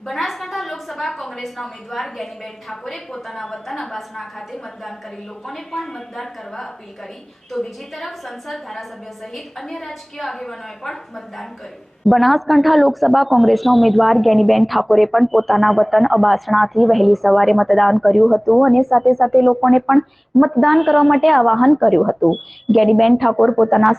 બનાસકાંઠા લોકસભા કોંગ્રેસના ઉમેદવાર જ્ઞાનીબેન ઠાકોરે પોતાના વતન અબાસણા ખાતે મતદાન કરી લોકોને પણ મતદાન કરવા અપીલ કરી. તો બીજી તરફ સંસદ ધારાસભ્ય સહિત અન્ય રાજકીય આગેવાનોએ પણ મતદાન કર્યું. બનાસકાંઠા લોકસભા કોંગ્રેસના ઉમેદવાર જ્ઞાનીબેન ઠાકોરે પણ પોતાના વતન અબાસણાથી વહેલી સવારે મતદાન કર્યું હતું અને સાથે સાથે લોકોને પણ મતદાન કરવા માટે આવાહન કર્યું હતું. જ્ઞાનીબેન ઠાકોર પોતાના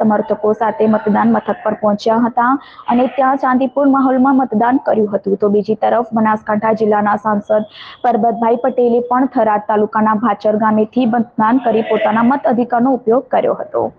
સમર્થકો સાથે મતદાન મથક પર પહોંચ્યા હતા અને ત્યાં ચાંદીપુર માહોલમાં મતદાન કર્યું હતું. તો બીજી તરફ બનાસકાંઠા જિલ્લાના સાંસદ પરબતભાઈ પટેલે પણ થરાદ તાલુકાના ભાચર ગામેથી મતદાન કરી પોતાના મત અધિકારનો ઉપયોગ કર્યો હતો.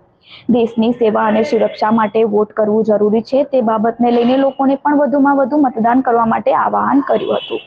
દેશની સેવા અને સુરક્ષા માટે વોટ કરવું જરૂરી છે. તે બાબતને લઈને લોકોને પણ વધુમાં વધુ મતદાન કરવા માટે આવાહન કર્યું હતું.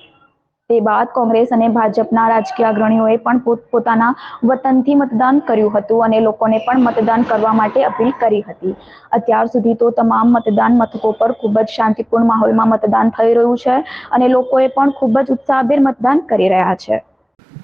તે બાદ કોંગ્રેસ અને ભાજપના રાજકીય અગ્રણીઓએ પણ પોતપોતાના વતનથી મતદાન કર્યું હતું અને લોકોને પણ મતદાન કરવા માટે અપીલ કરી હતી. અત્યાર સુધી તો તમામ મતદાન મથકો પર ખૂબ જ શાંતિપૂર્ણ માહોલમાં મતદાન થઈ રહ્યું છે અને લોકોએ પણ ખૂબ જ ઉત્સાહભેર મતદાન કરી રહ્યા છે.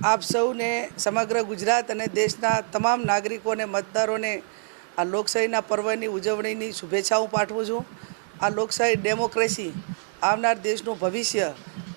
આપ સૌને સમગ્ર ગુજરાત અને દેશના તમામ નાગરિકોને, મતદારોને આ લોકશાહીના પર્વની ઉજવણીની શુભેચ્છાઓ પાઠવું છું. આ લોકશાહી ડેમોક્રેસી આવનાર દેશનું ભવિષ્ય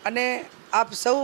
અને આપ સૌ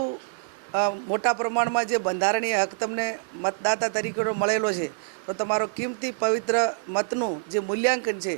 મોટા પ્રમાણમાં જે બંધારણીય હક તમને મતદાતા તરીકેનો મળેલો છે, તો તમારો કિંમતી પવિત્ર મતનું જે મૂલ્યાંકન છે,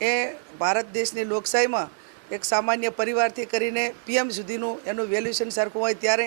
એ ભારત દેશની લોકશાહીમાં એક સામાન્ય પરિવારથી કરીને પીએમ સુધીનું એનું વેલ્યુશન સરખું હોય ત્યારે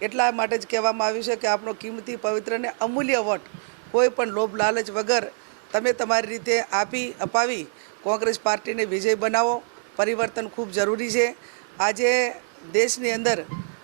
એટલા માટે જ કહેવામાં આવ્યું છે કે આપણો કિંમતી પવિત્ર અને અમૂલ્ય વોટ, કોઈ પણ લોભ લાલચ વગર તમે તમારી રીતે આપી, અપાવી, કોંગ્રેસ પાર્ટીને વિજય બનાવો. પરિવર્તન ખૂબ જરૂરી છે. આજે દેશની અંદર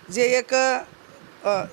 જે એક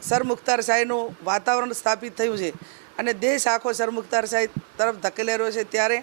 સરમુખતાર શાહીનું વાતાવરણ સ્થાપિત થયું છે અને દેશ આખો સરમુખતારશાહી તરફ ધકેલે રહ્યો છે ત્યારે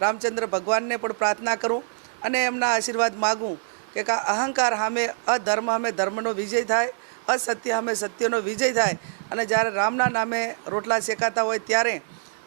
રામચંદ્ર ભગવાનને પણ પ્રાર્થના કરું અને એમના આશીર્વાદ માગું કે કા અહંકાર સામે, અધર્મ સામે ધર્મનો વિજય થાય, અસત્ય સામે સત્યનો વિજય થાય. અને જ્યારે રામના નામે રોટલા શેકાતા હોય ત્યારે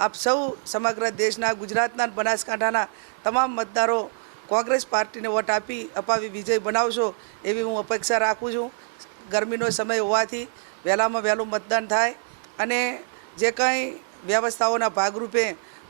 આપ સૌ સમગ્ર દેશના, ગુજરાતના બનાસકાંઠાના તમામ મતદારો કોંગ્રેસ પાર્ટીને વોટ આપી અપાવી વિજય બનાવશો એવી હું અપેક્ષા રાખું છું. ગરમીનો સમય હોવાથી વહેલામાં વહેલું મતદાન થાય અને જે કંઈ વ્યવસ્થાઓના ભાગરૂપે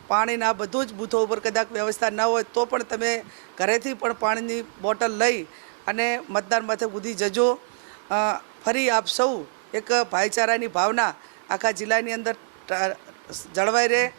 પાણીના બધું જ બૂથો ઉપર કદાચ વ્યવસ્થા ન હોય તો પણ તમે ઘરેથી પણ પાણીની બોટલ લઈ અને મતદાન મથે સુધી જજો. ફરી આપ સૌ એક ભાઈચારાની ભાવના આખા જિલ્લાની અંદર જળવાઈ રહે.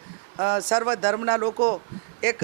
સર્વ ધર્મના લોકો એક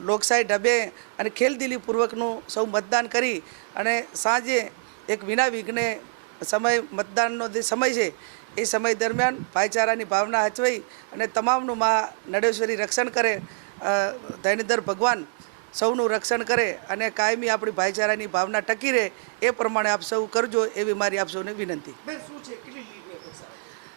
લોકશાહી ઢબે અને ખેલદિલીપૂર્વકનું સૌ મતદાન કરી અને સાંજે એક વિના વિઘ્ને સમય મતદાનનો જે સમય છે એ સમય દરમિયાન ભાઈચારાની ભાવના હચવાઈ અને તમામનું મા નડેશ્વરી રક્ષણ કરે. અ, ભગવાન સૌનું રક્ષણ કરે અને કાયમી આપણી ભાઈચારાની ભાવના ટકી રહે એ પ્રમાણે આપ સૌ કરજો એવી મારી આપ સૌને વિનંતી.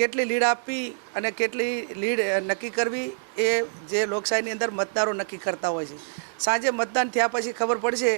કેટલી લીડ આપવી અને કેટલી લીડ નક્કી કરવી એ જે લોકશાહીની અંદર મતદારો નક્કી કરતા હોય છે. સાંજે મતદાન થયા પછી ખબર પડશે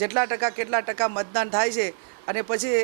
જેટલા ટકા કેટલા ટકા મતદાન થાય છે અને પછી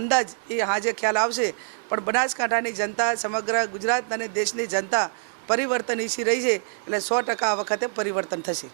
અંદાજ એ હાજે ખ્યાલ આવશે. પણ બનાસકાંઠાની જનતા, સમગ્ર ગુજરાત અને દેશની જનતા પરિવર્તન ઈચ્છી રહી છે એટલે સો ટકા આ વખતે પરિવર્તન થશે.